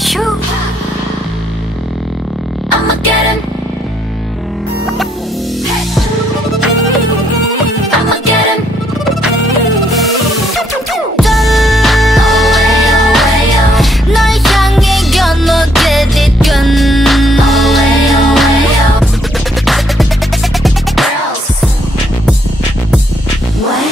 Shoo.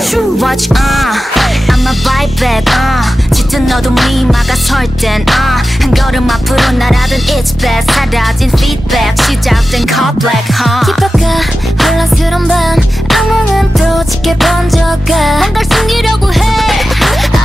Shoo Watch uh I'ma bite back uh 짙은 어둠이 막아설 땐 uh 한 걸음 앞으로 날아든 it's best 사라진 feedback 시작된 call black huh 깊어가 혼란스러운 밤 악몽은 또 짙게 번져가 뭔가를 숨기려고 해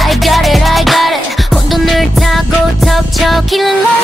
I got it I got it 혼돈을 타고 덮쳐 Killing like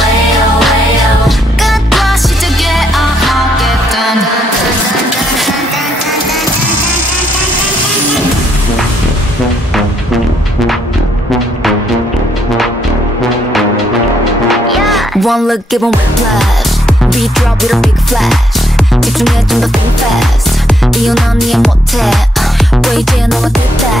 One look, give 'em whiplash Beat drop with a big flash 집중해 좀더 think fast 이유 넌 이해 못해 uh, 왜 이제 너와 됐다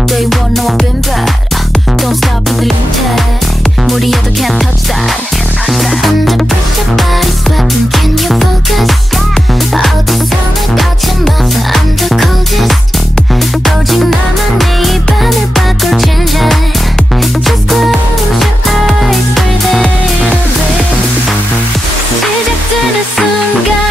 uh, Day one 너와 been bad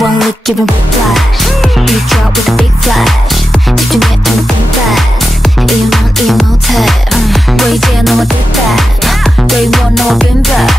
One look, give a big flash. You drop with a big flash. If you get anything fast, you know, you know, tap. Wait, yeah, no, I did that. Day one, no, I've been back.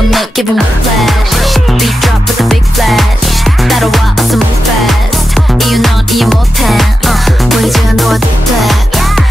One look, give 'em whiplash Beat drop with a big flash 따라와 어서 move fast 이유 넌 이해 못해 uh, 왜 이제 너와 됐대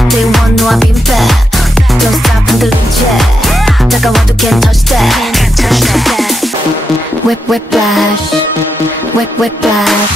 Day one 너와 been bad Don't stop 흔들린 채 다가와도 can't touch that Whip whiplash Whip whiplash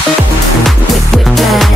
Whip whiplash Whip